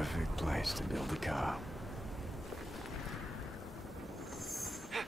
perfect place to build a car.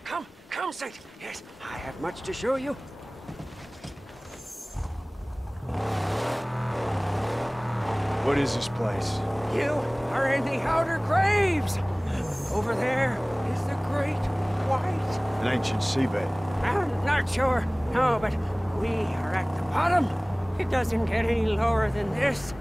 Come, come, Saint. Yes, I have much to show you. What is this place? You are in the outer graves. Over there is the great white. An ancient seabed. I'm not sure. No, but we are at the bottom. It doesn't get any lower than this.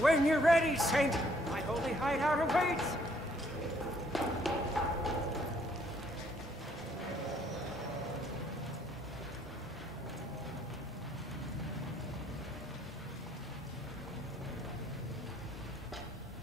When you're ready, Saint, my holy hideout awaits.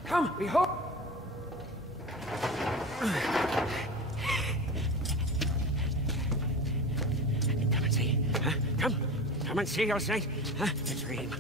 Come, behold. Come and see. Huh? Come. Come and see, O Saint. Huh? The dream.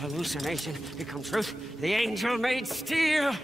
Hallucination become truth. The angel made steel.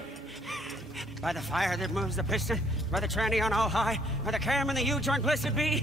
By the fire that moves the piston, by the tranny on all high, by the cam and the U-joint, blessed be,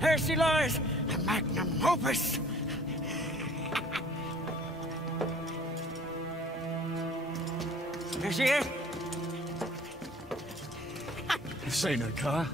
her, she lies, the magnum opus. There she is. This ain't a car.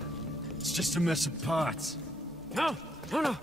It's just a mess of parts. No, no, no.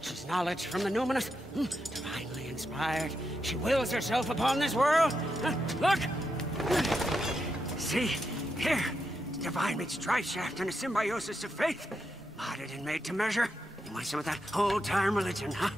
She's knowledge from the numinous, hmm, divinely inspired. She wills herself upon this world. Look! See, here, divine meets drive shaft and a symbiosis of faith. Modded and made to measure. You want some of that old-time religion, huh?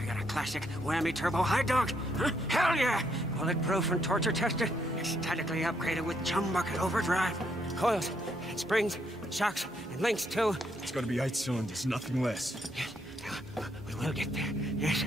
I got a classic whammy turbo high dog. Huh? Hell yeah! Bulletproof and torture tested. Aesthetically upgraded with chum bucket overdrive. Coils, springs, and shocks, and links too. It's gotta be eight cylinders, nothing less. Yes, we will get there. Yes.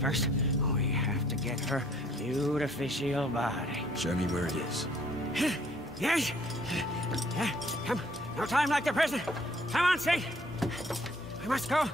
First, we have to get her beautificial body. Show me where it is. Yes. Yeah, come. No time like the present. Come on, Saint. We must go.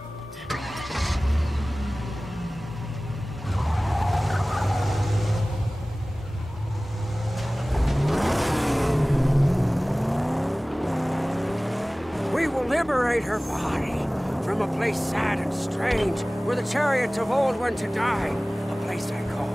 Liberate her body from a place sad and strange, where the chariots of old went to die. A place I call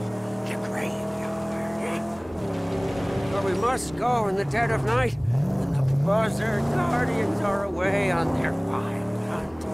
the graveyard. But we must go in the dead of night, when the buzzard guardians are away on their wild hunt.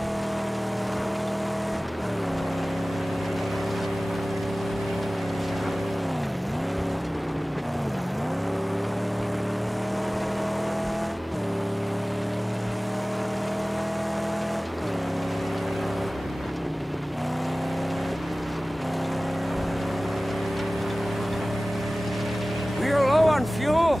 We are low on fuel.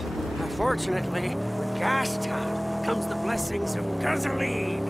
Unfortunately, with Gastown comes the blessings of gasoline.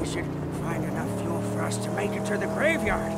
We should find enough fuel for us to make it to the graveyard.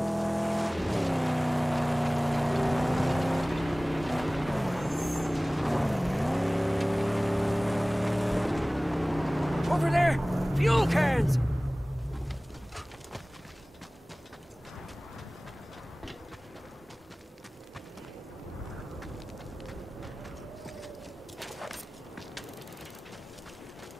Over there! Fuel cans!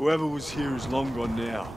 Whoever was here is long gone now,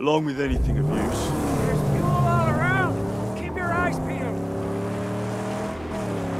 along with anything of use. There's fuel all around. Keep your eyes peeled.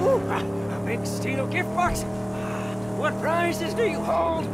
Ooh, a, a big steel gift box. Ah, What prizes do you hold?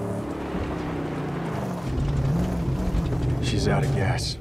She's out of gas.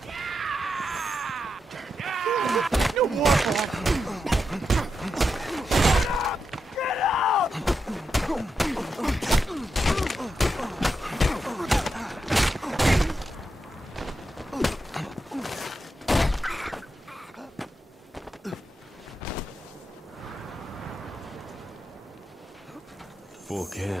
Four can.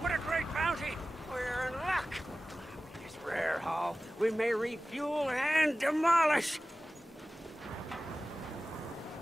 What a great bounty! We're in luck! This rare haul, we may refuel and demolish!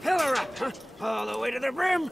Fill her up, huh? All the way to the brim!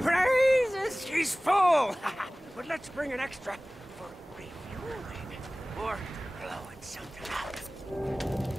Praises! She's full! but let's bring an extra for refueling. Or blowing something up.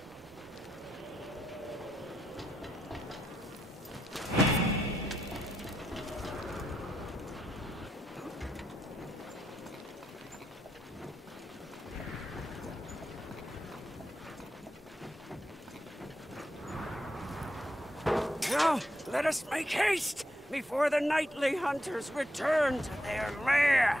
Now, let us make haste before the nightly hunters return to their lair.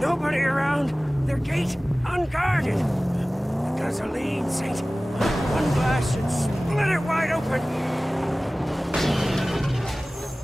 Nobody around. Their gate unguarded. The gasoline saint. One blast should split it wide open.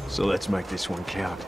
So let's make this one count.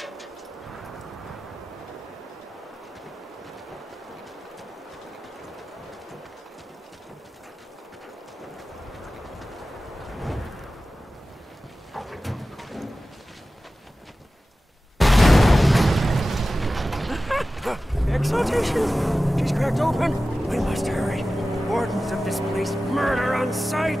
Exaltation! She's cracked open. We must hurry. Wardens of this place murder on sight.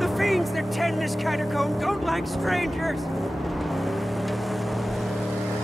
The fiends that tend this catacomb don't like strangers.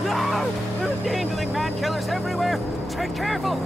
No! There's dangling man-killers everywhere. Tread careful.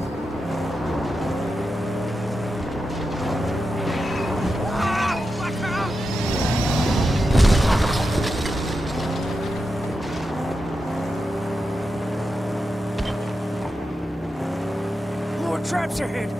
Traps. Stop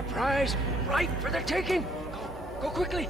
Our prize, right for the taking! Go, go quickly!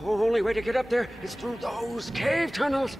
The only way to get up there is through those cave tunnels!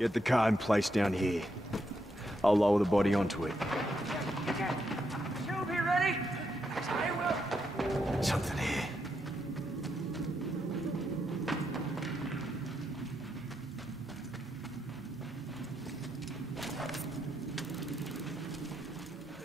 Get the car in place down here. I'll lower the body onto it. Okay, you'll be ready, I will. Something here.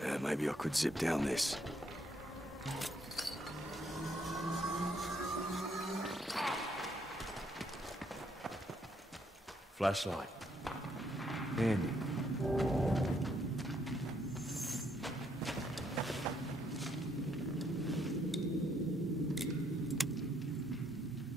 Uh, maybe I could zip down this. Flashlight. Handy.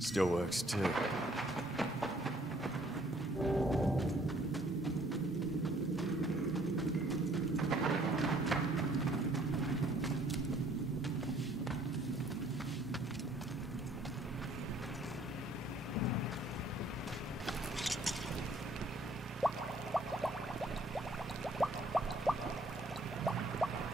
Still works too.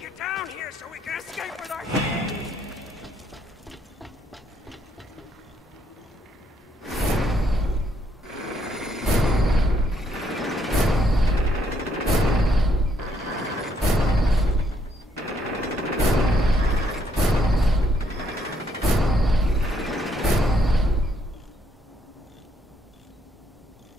Get down here so we can escape with our...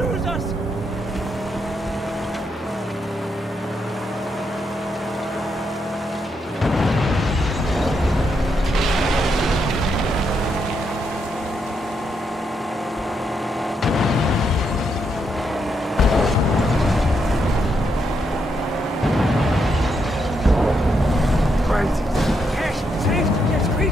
pursues us!